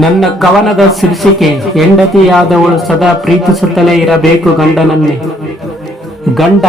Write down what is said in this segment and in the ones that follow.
ನನ್ನ ಕವನದ ಶೀರ್ಷಿಕೆ ಹೆಂಡತಿಯಾದವಳು ಸದಾ ಪ್ರೀತಿಸುತ್ತಲೇ ಇರಬೇಕು ಗಂಡನನ್ನೇ. ಗಂಡ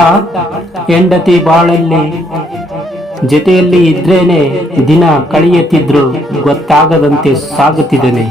ಹೆಂಡತಿ ಬಾಳಲ್ಲಿ ಜೊತೆಯಲ್ಲಿ ಇದ್ರೇನೆ ದಿನ ಕಳೆಯುತ್ತಿದ್ರು ಗೊತ್ತಾಗದಂತೆ ಸಾಗುತ್ತಿದ್ದೇನೆ.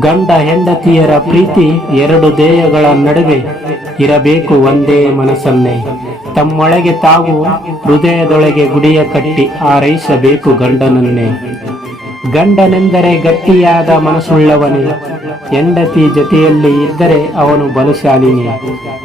ಗಂಡ ಹೆಂಡತಿಯರ ಪ್ರೀತಿ ಎರಡು ದೇಹಗಳ ನಡುವೆ ಇರಬೇಕು ಒಂದೇ ಮನಸ್ಸನ್ನೇ. ತಮ್ಮೊಳಗೆ ತಾವು ಹೃದಯದೊಳಗೆ ಗುಡಿಯ ಕಟ್ಟಿ ಆರೈಸಬೇಕು ಗಂಡನನ್ನೇ. ಗಂಡನೆಂದರೆ ಗಟ್ಟಿಯಾದ ಮನಸ್ಸುಳ್ಳವನೇ, ಹೆಂಡತಿ ಜೊತೆಯಲ್ಲಿ ಇದ್ದರೆ ಅವನು ಬಲಶಾಲಿನಿ.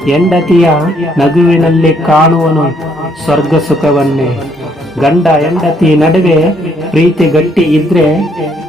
ಹೆಂಡತಿಯ ನಗುವಿನಲ್ಲಿ ಕಾಣುವನು ಸ್ವರ್ಗ ಸುಖವನ್ನೇ ಗಂಡ ಹೆಂಡತಿ ನಡುವೆ ಪ್ರೀತಿ ಗಟ್ಟಿ ಇದ್ರೆ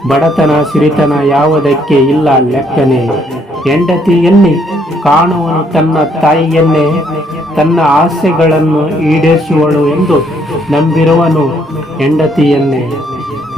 ಬಡತನ, ಸಿರಿತನ ಯಾವುದಕ್ಕೆ ಇಲ್ಲ ಲೆಕ್ಕನೆ. ಹೆಂಡತಿಯಲ್ಲಿ ಕಾಣುವನು ತನ್ನ ತಾಯಿಯನ್ನೇ, ತನ್ನ ಆಸೆಗಳನ್ನು ಈಡೇರಿಸುವಳು ಎಂದು ನಂಬಿರುವನು ಹೆಂಡತಿಯನ್ನೇ.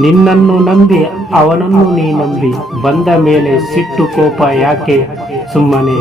ನಿನ್ನನ್ನು ನಂಬಿ, ಅವನನ್ನು ನೀ ನಂಬಿ, ಬಂದ ಮೇಲೆ ಸಿಟ್ಟು ಕೋಪ ಯಾಕೆ ಸುಮ್ಮನೆ?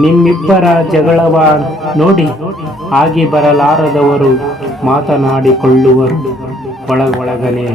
ನಿಮ್ಮಿಬ್ಬರ ಜಗಳವ ನೋಡಿ ಆಗಿ ಬರಲಾರದವರು ಮಾತನಾಡಿಕೊಳ್ಳುವರು ಒಳಗೊಳಗನೆ.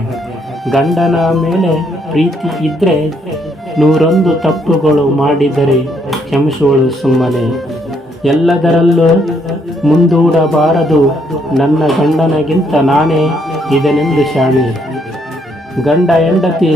ಗಂಡನ ಮೇಲೆ ಪ್ರೀತಿ ಇದ್ರೆ ನೂರೊಂದು ತಪ್ಪುಗಳು ಮಾಡಿದರೆ ಕ್ಷಮಿಸುವಳು ಸುಮ್ಮನೆ. ಎಲ್ಲದರಲ್ಲೂ ಮುಂದೂಡಬಾರದು. ನನ್ನ ಗಂಡನಗಿಂತ ನಾನೇ ಇದನೆಂದು ಶಾಣೆ. ಗಂಡ ಹೆಂಡತಿ,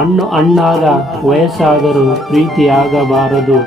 ಅಣ್ಣು ಅಣ್ಣಾದ ವಯಸ್ಸಾದರೂ ಪ್ರೀತಿಯಾಗಬಾರದು.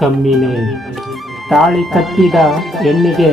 ಕಮ್ಮಿನೇ. ತಾಳಿ ಕಟ್ಟಿದ ಹೆಣ್ಣಿಗೆ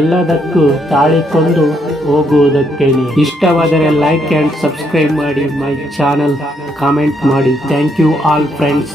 ಎಲ್ಲದಕ್ಕೂ ತಾಳಿಕೊಂಡು ಹೋಗುವುದಕ್ಕೇನೆ. ಇಷ್ಟವಾದರೆ ಲೈಕ್ ಆ್ಯಂಡ್ ಸಬ್ಸ್ಕ್ರೈಬ್ ಮಾಡಿ ಮೈ ಚಾನಲ್. ಕಾಮೆಂಟ್ ಮಾಡಿ. Thank you all friends